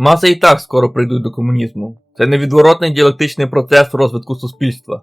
Маси і так скоро прийдуть до комунізму. Це невідворотний діалектичний процес розвитку суспільства.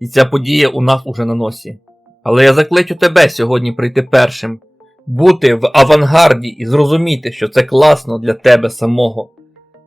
І ця подія у нас уже на носі. Але я закличу тебе сьогодні прийти першим, бути в авангарді і зрозуміти, що це класно для тебе самого.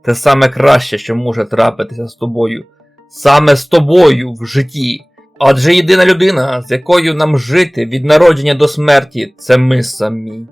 Це саме краще, що може трапитися з тобою. Саме з тобою в житті. Адже єдина людина, з якою нам жити від народження до смерті, це ми самі.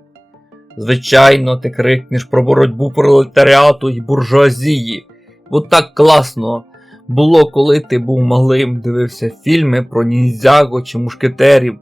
Звичайно, ти крикнеш про боротьбу пролетаріату і буржуазії, бо так класно було, коли ти був малим, дивився фільми про ніндзяго чи мушкетерів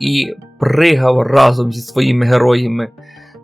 і пригав разом зі своїми героями,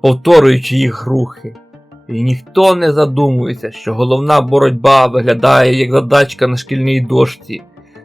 повторюючи їх рухи. І ніхто не задумується, що головна боротьба виглядає як задачка на шкільній дошці,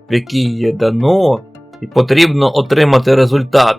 в якій є дано і потрібно отримати результат.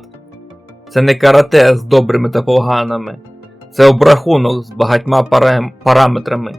Це не карате з добрими та поганими, це обрахунок з багатьма парам- параметрами,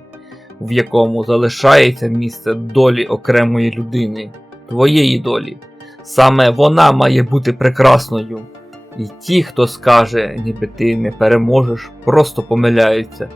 в якому залишається місце долі окремої людини, твоєї долі. Саме вона має бути прекрасною. І ті, хто скаже, ніби ти не переможеш, просто помиляються.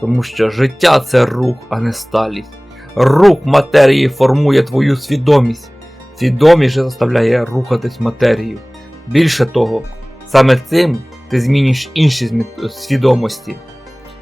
Тому що життя це рух, а не сталість. Рух матерії формує твою свідомість. Свідомість же заставляє рухатись матерію. Більше того, саме цим ти зміниш інші свідомості.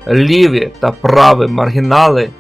Ліві та праві маргінали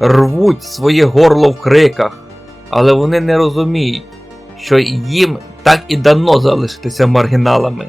рвуть своє горло в криках, але вони не розуміють, що їм так і дано залишитися маргіналами.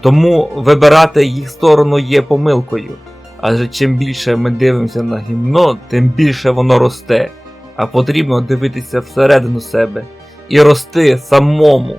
Тому вибирати їх сторону є помилкою. Адже чим більше ми дивимося на гімно, тим більше воно росте, а потрібно дивитися всередину себе і рости самому.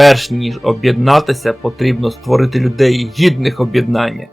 Перш ніж об'єднатися, потрібно створити людей гідних об'єднання.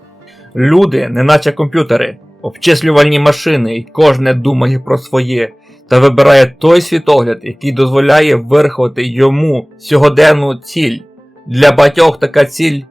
Люди, неначе комп'ютери, обчислювальні машини, і кожне думає про своє та вибирає той світогляд, який дозволяє вирахувати йому сьогоденну ціль. Для багатьох така ціль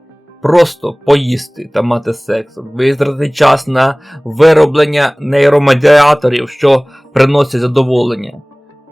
просто поїсти та мати секс, витратити час на вироблення нейромедіаторів, що приносять задоволення.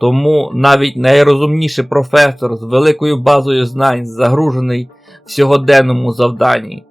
Тому навіть найрозумніший професор з великою базою знань загружений в сьогоденному завданні.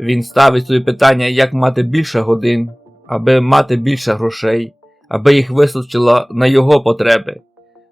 Він ставить собі питання, як мати більше годин, аби мати більше грошей, аби їх вистачило на його потреби.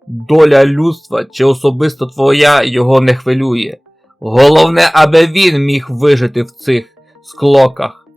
Доля людства чи особисто твоя його не хвилює. Головне, аби він міг вижити в цих склоках.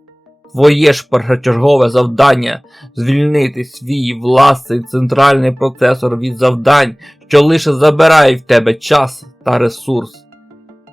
Твоє ж першочергове завдання звільнити свій власний центральний процесор від завдань, що лише забирає в тебе час та ресурс.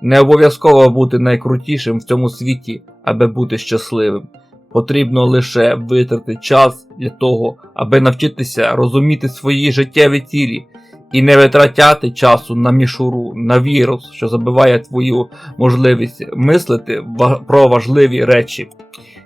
Не обов'язково бути найкрутішим в цьому світі, аби бути щасливим. Потрібно лише витратити час для того, аби навчитися розуміти свої життєві цілі і не витрачати часу на мішуру, на вірус, що забиває твою можливість мислити про важливі речі.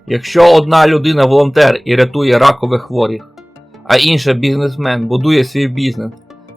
Якщо одна людина волонтер і рятує ракових хворих, а інша бізнесмен будує свій бізнес,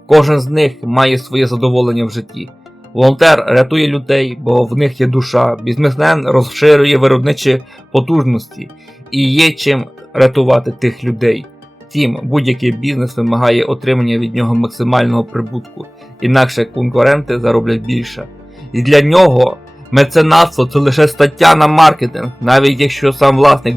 кожен з них має своє задоволення в житті. Волонтер рятує людей, бо в них є душа. Бізнесмен розширює виробничі потужності і є чим рятувати тих людей. Втім, будь-який бізнес вимагає отримання від нього максимального прибутку, інакше конкуренти зароблять більше. І для нього меценатство це лише стаття на маркетинг, навіть якщо сам власник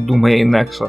думає інакше.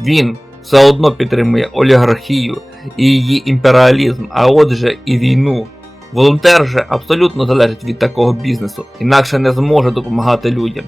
Він все одно підтримує олігархію і її імперіалізм, а отже і війну. Волонтер же абсолютно залежить від такого бізнесу, інакше не зможе допомагати людям.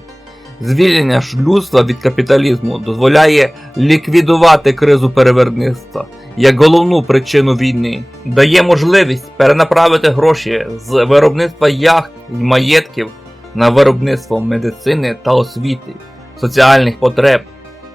Звільнення ж людства від капіталізму дозволяє ліквідувати кризу переверництва як головну причину війни, дає можливість перенаправити гроші з виробництва яхт і маєтків на виробництво медицини та освіти, соціальних потреб,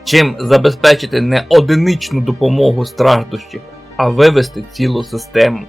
чим забезпечити не одиничну допомогу страждущих, а вивести цілу систему.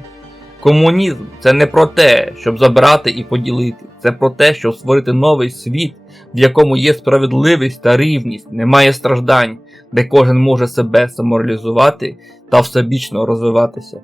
Комунізм це не про те, щоб забрати і поділити, це про те, щоб створити новий світ, в якому є справедливість та рівність, немає страждань, де кожен може себе самореалізувати та всебічно розвиватися.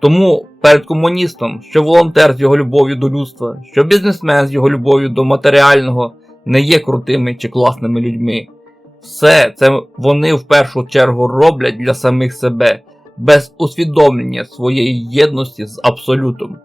Тому перед комуністом, що волонтер з його любов'ю до людства, що бізнесмен з його любов'ю до матеріального не є крутими чи класними людьми. Все це вони в першу чергу роблять для самих себе, без усвідомлення своєї єдності з абсолютом.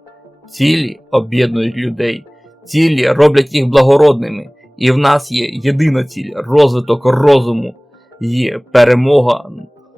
Цілі об'єднують людей, цілі роблять їх благородними, і в нас є єдина ціль розвиток розуму, є перемога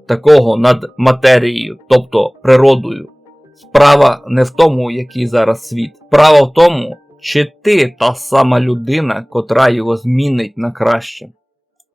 такого над матерією, тобто природою. Справа не в тому, який зараз світ. Справа в тому, чи ти та сама людина, котра його змінить на краще.